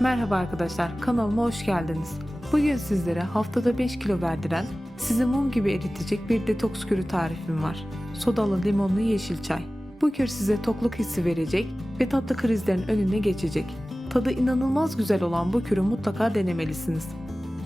Merhaba arkadaşlar, kanalıma hoş geldiniz. Bugün sizlere haftada 5 kilo verdiren, sizi mum gibi eritecek bir detoks kürü tarifim var. Sodalı limonlu yeşil çay. Bu kür size tokluk hissi verecek ve tatlı krizlerin önüne geçecek. Tadı inanılmaz güzel olan bu kürü mutlaka denemelisiniz.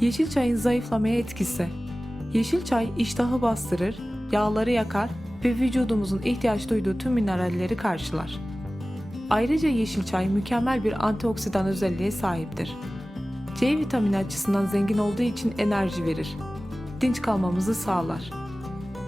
Yeşil çayın zayıflamaya etkisi. Yeşil çay iştahı bastırır, yağları yakar ve vücudumuzun ihtiyaç duyduğu tüm mineralleri karşılar. Ayrıca yeşil çay mükemmel bir antioksidan özelliğe sahiptir. C vitamini açısından zengin olduğu için enerji verir. Dinç kalmamızı sağlar.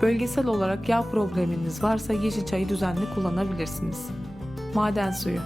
Bölgesel olarak yağ probleminiz varsa yeşil çayı düzenli kullanabilirsiniz. Maden suyu.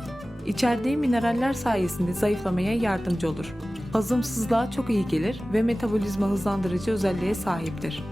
İçerdiği mineraller sayesinde zayıflamaya yardımcı olur. Hazımsızlığa çok iyi gelir ve metabolizma hızlandırıcı özelliğe sahiptir.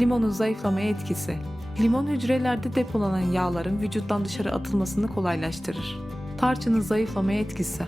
Limonun zayıflamaya etkisi. Limon hücrelerde depolanan yağların vücuttan dışarı atılmasını kolaylaştırır. Tarçının zayıflamaya etkisi.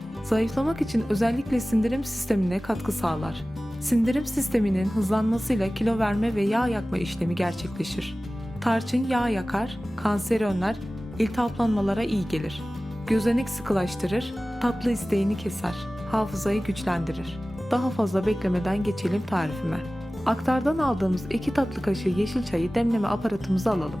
Zayıflamak için özellikle sindirim sistemine katkı sağlar. Sindirim sisteminin hızlanmasıyla kilo verme ve yağ yakma işlemi gerçekleşir. Tarçın yağ yakar, kanseri önler, iltihaplanmalara iyi gelir. Gözenek sıkılaştırır, tatlı isteğini keser, hafızayı güçlendirir. Daha fazla beklemeden geçelim tarifime. Aktardan aldığımız 2 tatlı kaşığı yeşil çayı demleme aparatımıza alalım.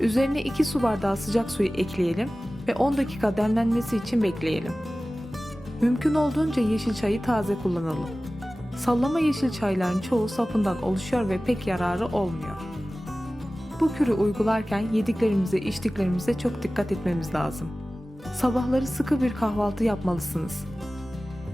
Üzerine 2 su bardağı sıcak suyu ekleyelim ve 10 dakika demlenmesi için bekleyelim. Mümkün olduğunca yeşil çayı taze kullanalım. Sallama yeşil çayların çoğu sapından oluşuyor ve pek yararı olmuyor. Bu kürü uygularken yediklerimize, içtiklerimize çok dikkat etmemiz lazım. Sabahları sıkı bir kahvaltı yapmalısınız.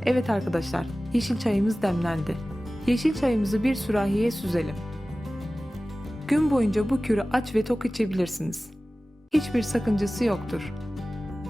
Evet arkadaşlar, yeşil çayımız demlendi. Yeşil çayımızı bir sürahiye süzelim. Gün boyunca bu kürü aç ve tok içebilirsiniz. Hiçbir sakıncası yoktur.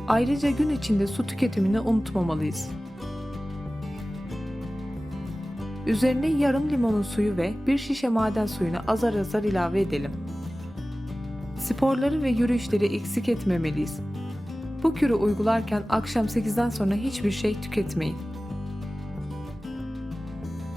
Ayrıca gün içinde su tüketimini unutmamalıyız. Üzerine yarım limonun suyu ve bir şişe maden suyunu azar azar ilave edelim. Sporları ve yürüyüşleri eksik etmemeliyiz. Bu kürü uygularken akşam 8'den sonra hiçbir şey tüketmeyin.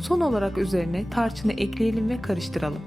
Son olarak üzerine tarçını ekleyelim ve karıştıralım.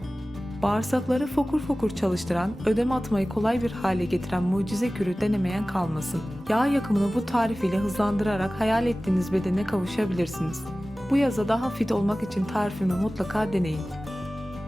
Bağırsakları fokur fokur çalıştıran, ödem atmayı kolay bir hale getiren mucize kürü denemeyen kalmasın. Yağ yakımını bu tarif ile hızlandırarak hayal ettiğiniz bedene kavuşabilirsiniz. Bu yaza daha fit olmak için tarifimi mutlaka deneyin.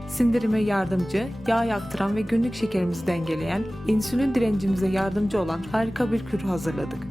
Sindirime yardımcı, yağ yaktıran ve günlük şekerimizi dengeleyen, insülin direncimize yardımcı olan harika bir kür hazırladık.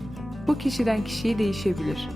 Bu kişiden kişiye değişebilir.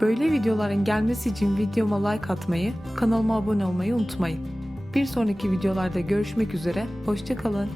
Böyle videoların gelmesi için videoma like atmayı, kanalıma abone olmayı unutmayın. Bir sonraki videolarda görüşmek üzere, hoşçakalın.